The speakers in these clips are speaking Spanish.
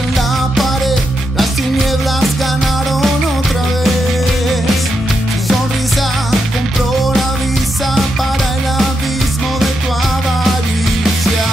en la pared, las tinieblas ganaron otra vez. Su sonrisa compró la visa para el abismo de tu avaricia.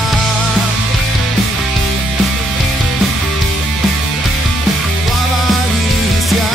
Tu avaricia.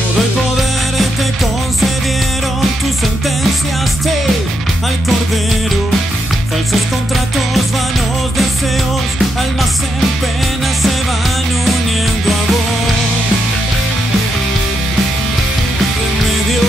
Todo el poder te concedieron tus sentencias. Te al cordero. Falsos contratos, vanos deseos, almas en pena se van uniendo a vos. Remedio,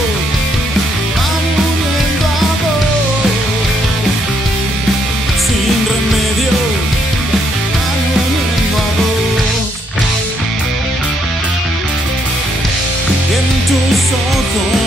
Van uniendo a vos, sin remedio. van uniendo a vos. En tus ojos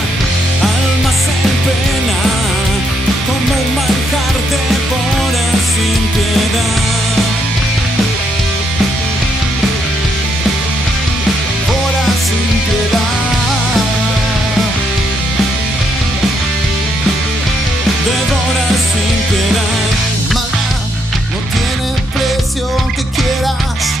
sin piedad. Maldad no tiene precio aunque quieras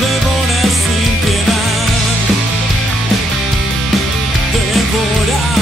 devora sin piedad. Devora.